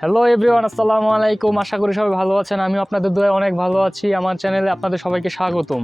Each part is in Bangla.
হ্যালো এভরিওয়ান আসসালামু আলাইকুম। আশা করি সবাই ভালো আছেন। আমি আপনাদের দোয়া অনেক ভালো আছি। আমার চ্যানেলে আপনাদের সবাইকে স্বাগতম।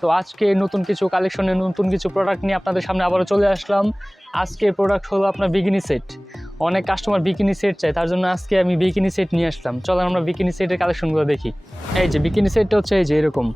তো আজকে নতুন কিছু কালেকশনে নতুন কিছু প্রোডাক্ট নিয়ে আপনাদের সামনে আবারও চলে আসলাম। আজকে প্রোডাক্ট হলো আপনার বিকিনি সেট অনেক কাস্টমার বিকিনি সেট চাই তার জন্য আজকে আমি বিকিনি সেট নিয়ে আসলাম। চলেন আমরা বিকিনি সেটের কালেকশনগুলো দেখি। এই যে বিকিনি সেটটা হচ্ছে এই যে, এরকম।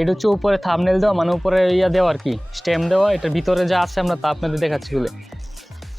এটা হচ্ছে উপরে থামনেল দেওয়া মানে উপরে ইয়া দেওয়া আর কি স্টেম দেওয়া। এটার ভিতরে যা আছে আমরা তা আপনাদের দেখাচ্ছি।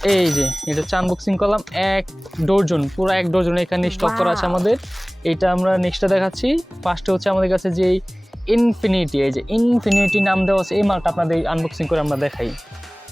এই যে এটা হচ্ছে আনবক্সিং করলাম এক ডজন পুরো এক ডজন এখানে স্টক করা আছে আমাদের। এটা আমরা নেক্সটটা দেখাচ্ছি। ফার্স্টে হচ্ছে আমাদের কাছে যে ইনফিনিটি এই যে ইনফিনিটি নাম দেওয়া আছে এই মালটা আপনাদের আনবক্সিং করে আমরা দেখাই।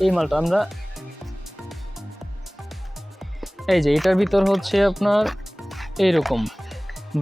এই মালটা আমরা এই যে এটার ভিতর হচ্ছে আপনার এইরকম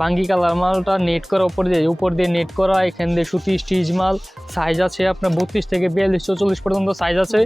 বাঙ্গি কালার মালটা নেট করা উপর দিয়ে উপর দিয়ে নেট করা এখান দিয়ে সুতি স্টিচ মাল সাইজ আছে আপনার বত্রিশ থেকে বিয়াল্লিশ চৌচল্লিশ পর্যন্ত সাইজ আছে।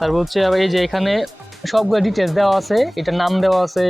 তারপর হচ্ছে এই যে এখানে সবগুলো ডিটেলস দেওয়া আছে এটা নাম দেওয়া আছে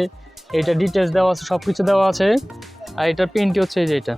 এটা ডিটেলস দেওয়া আছে সব কিছু দেওয়া আছে। আর এটার পেন্টি হচ্ছে এই যে এটা।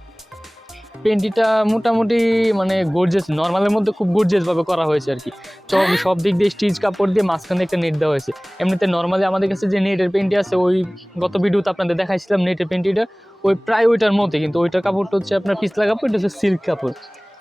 পেন্টিটা মোটামুটি মানে গর্জেস নর্মালের মধ্যে খুব গর্জেস ভাবে করা হয়েছে আর কি। সব সব দিক দিয়ে স্টিচ কাপড় দিয়ে মাঝখানে একটা নেট দেওয়া হয়েছে। এমনিতে নর্মালি আমাদের কাছে যে নেটের পেন্টি আছে, ওই গত ভিডিওতে আপনাদের দেখাইছিলাম নেটের পেন্টিটা ওই প্রায় ওইটার মধ্যে কিন্তু ওইটার কাপড়টা হচ্ছে আপনার পিছলা কাপড়, এটা হচ্ছে সিল্ক কাপড়।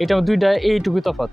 এটা দুইটা এইটুকু তফাৎ।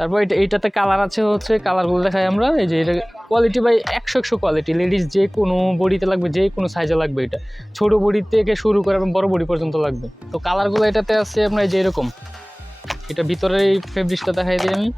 তারপর এটা এইটাতে কালার আছে হচ্ছে কালারগুলো দেখাই আমরা। এই যে এটা কোয়ালিটি বাই একশো একশো কোয়ালিটি লেডিস যে কোনো বডিতে লাগবে, যে কোনো সাইজে লাগবে এটা। ছোট বডি থেকে শুরু করে বড় বডি পর্যন্ত লাগবে। তো কালারগুলো এটাতে আছে আপনার এই যে এরকম। এটা ভিতরে এই ফেব্রিক্সটা দেখাই দিই আমি।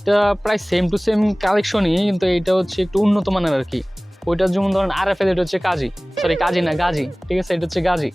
এটা প্রায় সেম টু সেম কালেকশনই কিন্তু এটা হচ্ছে একটু উন্নত মানের আর কি। ওইটা যেমন ধরেন আর এফ এল এটা হচ্ছে কাজী। সরি কাজী না, গাজী। ঠিক আছে, এটা হচ্ছে গাজী।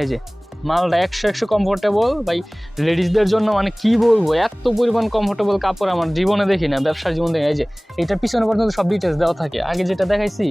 এই যে মালটা একশো একশো কমফোর্টেবল ভাই লেডিসদের জন্য মানে কি বলব, এত পরিমাণ কমফোর্টেবল কাপড় আমার জীবনে দেখি না, ব্যবসার জীবন দেখি এই যে এটার পিছনে পর্যন্ত সব ডিটেলস দেওয়া থাকে। আগে যেটা দেখাইছি,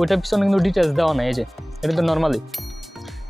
ওইটার পিছনে কিন্তু ডিটেলস দেওয়া নাই। এই যে, এটা তো নর্মালি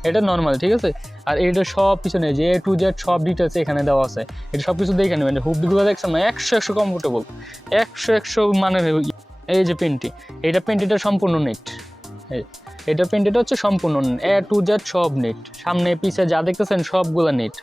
এটা নর্মাল ঠিক আছে? আর এটা সব পিছনে, যে টু জেড সব ডিটেলস এখানে দেওয়া আছে। এটা সব কিছু দেখে নেবেন। হুবগুলো দেখছেন না? একশো একশো কমফোর্টেবল একশো একশো মানের এই যে পেন্টি। এইটা পেন্টিটা সম্পূর্ণ নেট এটা প্রিন্টেড হচ্ছে সম্পূর্ণ এ টু জেড সব নেট সামনে, পিছে যা দেখতেছেন সবগুলো নেট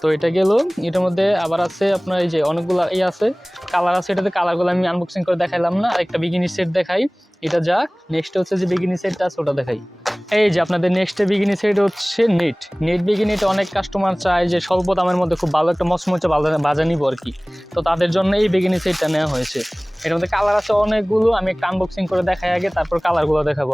তো এটা গেল, এটার মধ্যে আবার আছে আপনার এই যে অনেকগুলো এই আছে কালার আছে এটাতে কালারগুলো আমি আনবক্সিং করে দেখাইলাম না, আরেকটা বিগিনি সেট দেখাই, এটা যাক নেক্সট হচ্ছে যে বিগিনি সেটটা আছে ওটা দেখাই। এই যে আপনাদের নেক্সট বিগিনি সেট হচ্ছে নেট নেট বিগিনিটা অনেক কাস্টমার চায় যে স্বল্প দামের মধ্যে খুব ভালো একটা মচমচে বাজা নিব আর কি তো তাদের জন্য এই বিগিনি সেটটা নেওয়া হয়েছে। এর মধ্যে কালার আছে অনেকগুলো, আমি একটা আনবক্সিং করে দেখাই আগে, তারপর কালারগুলো দেখাবো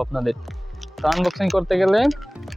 আপনাদের। তো আনবক্সিং করতে গেলে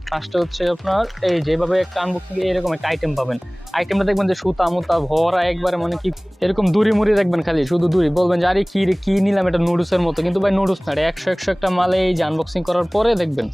ফার্স্টে হচ্ছে আপনার এই যেভাবে একটা আনবক্সিং এরকম একটা আইটেম পাবেন। আইটেমটা দেখবেন যে সুতা, মুতা, ভরা একবারে মানে কি এরকম দূরি মুড়ি দেখবেন খালি, শুধু দূরি বলবেন যে, আরে কি কি নিলাম এটা নুডলসের মতো? কিন্তু ভাই নুডলস না একশো একশো একটা মালে এই যে আনবক্সিং করার পরে দেখবেন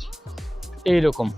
এইরকম।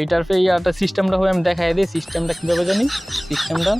এইটার ফে ইয়াটা সিস্টেমটা হয়ে আমি দেখাই দিই সিস্টেমটা কীভাবে জানি? সিস্টেমটা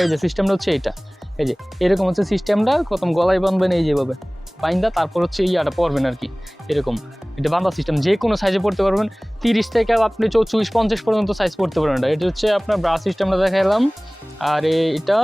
এই যে সিস্টেমটা হচ্ছে এইটা। এই যে, এরকম হচ্ছে সিস্টেমটা প্রথম গলায় বাঁধবেন এই যেভাবে। বাইন্দা তারপর হচ্ছে ইয়াটা পরবেন আর কি, এরকম। এটা বান্দা সিস্টেম যে কোনো সাইজে পড়তে পারবেন। তিরিশ থেকে আপনি চৌচল্লিশ, পঞ্চাশ পর্যন্ত সাইজ পড়তে পারবেন এটা। হচ্ছে আপনার ব্রা সিস্টেমটা দেখাইলাম। আর এটা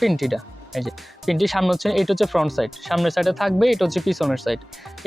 পিন্টিটা, এই যে, পিন্টির সামনে হচ্ছে, এটা হচ্ছে ফ্রন্ট সাইড সামনের সাইডে থাকবে, এটা হচ্ছে পিছনের সাইড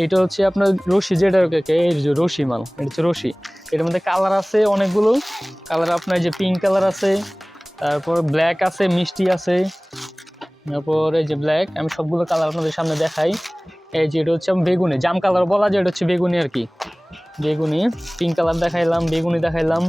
এটা হচ্ছে আপনার রশি, যেটা রশি মাল, এটা হচ্ছে রশি। এটার মধ্যে কালার আছে অনেকগুলো। কালার আপনার যে পিঙ্ক কালার আছে, তারপর ব্ল্যাক আছে, মিষ্টি আছে। তারপর যে ব্ল্যাক আমি সবগুলো কালার আপনাদের সামনে দেখাই। এই যে এটা হচ্ছে বেগুনি, জাম কালার বলা যায়, এটা হচ্ছে বেগুনি আর কি। বেগুনি পিঙ্ক কালার দেখাইলাম, বেগুনি দেখাইলাম।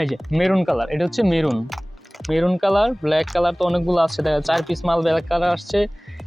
এই যে মেরুন কালার এটা হচ্ছে maroon maroon colour black colour তো অনেকগুলো আছে, দেখা চার পিস মাল ব্ল্যাক কালার আসছে।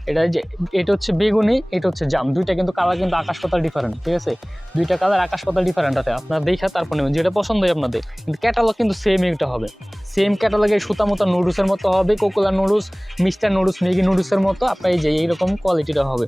এটা যে, এটা হচ্ছে বেগুনি, এটা হচ্ছে জাম। দুইটা কিন্তু কালার কিন্তু আকাশ পাতাল ডিফারেন্ট ঠিক আছে? দুইটা কালার আকাশ পাতাল ডিফারেন্ট আছে। আপনার দেখা, তারপর নেবেন। যেটা পছন্দ হয় আপনাদের। কিন্তু ক্যাটালগ কিন্তু সেম একটা হবে। সেম ক্যাটালগে মোতা নুডলসের মতো হবে Kokola noodles mister noodles Maggi নুডলসের মতো। আপনার এই যে, এইরকম কোয়ালিটিটা হবে।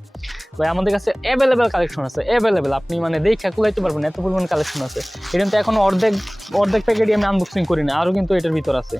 ভাই, আমাদের কাছে অ্যাভেলেবেল কালেকশন আছে অ্যাভেলেবেল আপনি মানে দেখা কুলাইতে পারবেন, এত পরিমাণ কালেকশন আছে। এটা কিন্তু এখন অর্ধেক অর্ধেক প্যাকেটই আমি আনবক্সিং করি না আরও কিন্তু এটার ভিতর আছে।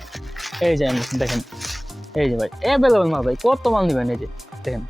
এই যে, দেখেন। এই যে, ভাই অ্যাভেলেবেল মাল ভাই। কত মাল নেবেন এই যে? দেখেন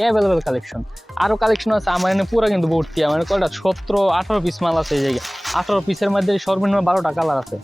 অ্যাভেলেবেল কালেকশন আরও কালেকশন আছে, আমার এনে পুরো কিন্তু ভর্তি। আমার কয়টা? সতেরো, আঠারো পিস মাল আছে এই জায়গায়। আঠারো পিসের মধ্যে সর্বনিম্ন বারোটা কালার আছে।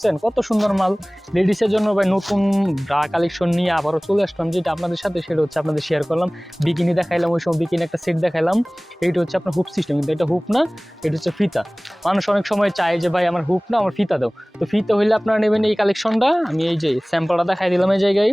দেখছেন? কত সুন্দর মাল লেডিসের জন্য ভাই নতুন ব্রা কালেকশন নিয়ে আবারও চলে আসলাম। যেটা আপনাদের সাথে সেটা হচ্ছে আপনাদের শেয়ার করলাম। বিকিনি দেখাইলাম, ওই সময় বিকিনি একটা সেট দেখাইলাম। এইটা হচ্ছে আপনার হুপ সিস্টেম কিন্তু এটা হুপ না, এটা হচ্ছে ফিতা। মানুষ অনেক সময় চায় যে, ভাই, আমার হুপ না, আমার ফিতা দাও। তো ফিতা হইলে আপনারা নেবেন এই কালেকশনটা আমি এই যে স্যাম্পলটা দেখাই দিলাম এই জায়গায়।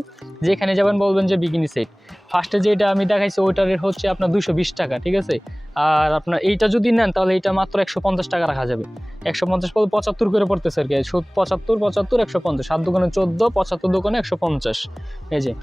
যেখানে যাবেন বলবেন যে বিকিনি সেট ফার্স্টে যেটা আমি দেখাইছি, ওইটার হচ্ছে আপনার দুশো টাকা, ঠিক আছে? আর আপনার এইটা যদি নেন, তাহলে এইটা মাত্র একশো পঞ্চাশ টাকা রাখা যাবে। একশো পঞ্চাশ বলতে পঁচাত্তর করে পড়তেছে আর কি। পঁচাত্তর পঁচাত্তর, একশো পঞ্চাশ। সাত দোকানে চোদ্দ, পঁচাত্তর দোকানে একশো পঞ্চাশ। এই যে,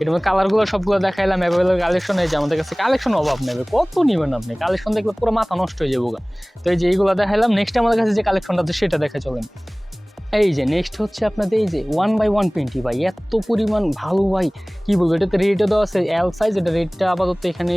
এটার মধ্যে কালারগুলো সবগুলো দেখাইলাম। অ্যাভেলেবল কালেকশন এই যে আমাদের কাছে কালেকশন অভাব নেবে কত নেবেন আপনি? কালেকশন দেখলে পুরো মাথা নষ্ট হয়ে যাব। তো এই যে এইগুলো দেখাইলাম। নেক্সট আমাদের কাছে যে কালেকশনটা আছে, সেটা দেখে চলেন। এই যে নেক্সট হচ্ছে আপনাদের এই যে ওয়ান বাই ওয়ান টোয়েন্টি ভাই, এত পরিমাণ ভালো, ভাই, কি বলব, এটাতে রেটও দেওয়া আছে এল সাইজ এটা রেটটা আপাতত এখানে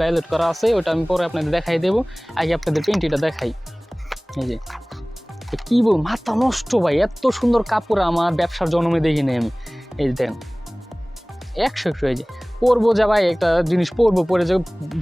ব্যালেট করা আছে, ওটা আমি পরে আপনাদের দেখাই দেবো, আগে আপনাদের পেন্টিটা দেখাই। এই যে কি বল মাথা নষ্ট, ভাই, এত সুন্দর কাপড় আমার ব্যবসার জন্মে দেখিনি আমি। এই যে দেখেন, একশো একশো, এই যে, পরবো যা, ভাই, একটা জিনিস পরবো, পরে যে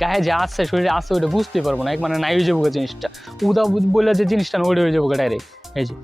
গায়ে যা আছে, শরীরে আছে, ওইটা বুঝতে পারব না, এক মানে নাই হয়ে যাব জিনিসটা। উদা বলে যে জিনিসটা না, ওইটা হয়ে যাব ডাইরেক্ট এই যে,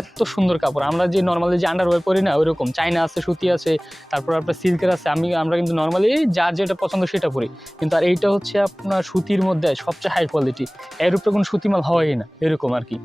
এত সুন্দর কাপড়। আমরা যে নর্মালি যে আন্ডারওয়্যার পরি না, ওইরকম। চাইনা আছে, সুতি আছে, তারপর আপনার সিল্কের আছে, আমি, আমরা কিন্তু নর্মালি যার যেটা পছন্দ সেটা পরি। কিন্তু আর এইটা হচ্ছে আপনার সুতির মধ্যে সবচেয়ে হাই কোয়ালিটি এর উপরে কোনো সুতি মাল হয়ই না, এরকম আর কি।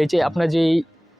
এই যে, আপনার যে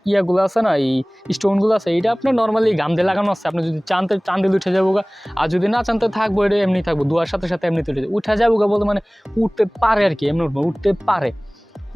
ইয়াগুলো আছে না, এই স্টোনগুলো আছে এটা আপনার নর্মালি গাম দিয়ে লাগানো আছে। আপনি যদি চানতে টান দিলে উঠে যাব গা, আর যদি না চানতে থাকব, এটা এমনি থাকব, দুয়ার সাথে সাথে এমনিতে উঠে উঠে যাব গা বলতে মানে উঠতে পারে আর কি, এমনি উঠতে পারে।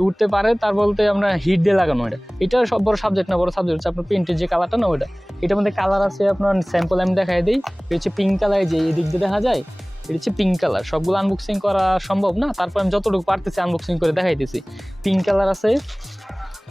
উঠতে পারে, তার বলতে আমরা হিট দিয়ে লাগানো এটা। এটা সব বড় সাবজেক্ট না, বড় সাবজেক্ট হচ্ছে আপনার পেন্টের যে কালারটা না ওটা এটার মধ্যে কালার আছে আপনার স্যাম্পল আমি দেখাই দিই। এটা হচ্ছে পিঙ্ক কালার যে এই দিক দিয়ে দেখা যায়, এটা হচ্ছে পিঙ্ক কালার সবগুলো আনবক্সিং করা সম্ভব না, তারপর আমি যতটুকু পারতেছি আনবক্সিং করে দেখাইতেছি। পিঙ্ক কালার আছে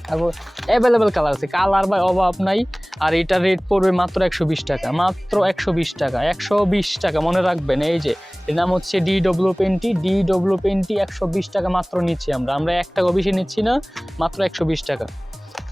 তারপর অ্যাভেলেবেল কালার আছে। কালার বা অভাব নাই। আর এটা রেট পড়বে মাত্র একশো বিশ টাকা। মাত্র একশো বিশ টাকা। একশো বিশ টাকা, মনে রাখবেন। এই যে, এর নাম হচ্ছে D W panty D W panty একশো টাকা মাত্র নিচ্ছি আমরা। আমরা এক টাকা বেশি নিচ্ছি না, মাত্র একশো বিশ টাকা।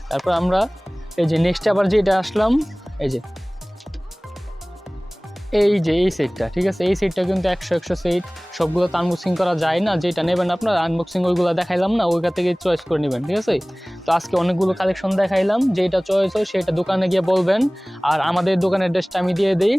তারপর আমরা, এই যে নেক্সট আবার যেটা আসলাম, এই যে এই যে, এই সেটটা ঠিক আছে? এই সেটটা কিন্তু একশো একশো সেট সবগুলো তো আনবক্সিং করা যায় না, যেটা নেবেন আপনার আনবক্সিং ওইগুলো দেখাইলাম না, ওইখান থেকে চয়েস করে নেবেন, ঠিক আছে? তো আজকে অনেকগুলো কালেকশন দেখাইলাম, যেটা চয়েস হয় সেটা দোকানে গিয়ে বলবেন, আর আমাদের দোকানের অ্যাড্রেসটা আমি দিয়ে দিই।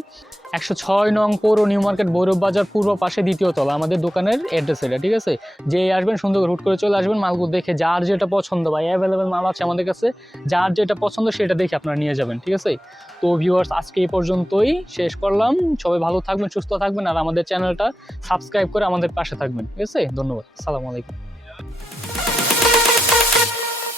একশো ছয় নং পৌর নিউ মার্কেট ভৈরব বাজার পূর্ব পাশে দ্বিতীয় তলা, আমাদের দোকানের অ্যাড্রেস এটা, ঠিক আছে? যে আসবেন সুন্দর করে হুট করে চলে আসবেন, মালগুলো দেখে যার যেটা পছন্দ বা অ্যাভেলেবেল মাল আছে আমাদের কাছে, যার যেটা পছন্দ সেটা দেখে আপনারা নিয়ে যাবেন, ঠিক আছে? তো ভিউয়ার্স আজকে এই পর্যন্তই, শেষ করলাম। সবাই ভালো থাকবেন, সুস্থ থাকবেন, আর আমাদের চ্যানেলটা সাবস্ক্রাইব করে আমাদের পাশে থাকবেন, ঠিক আছে? ধন্যবাদ সালামু আলাইকুম।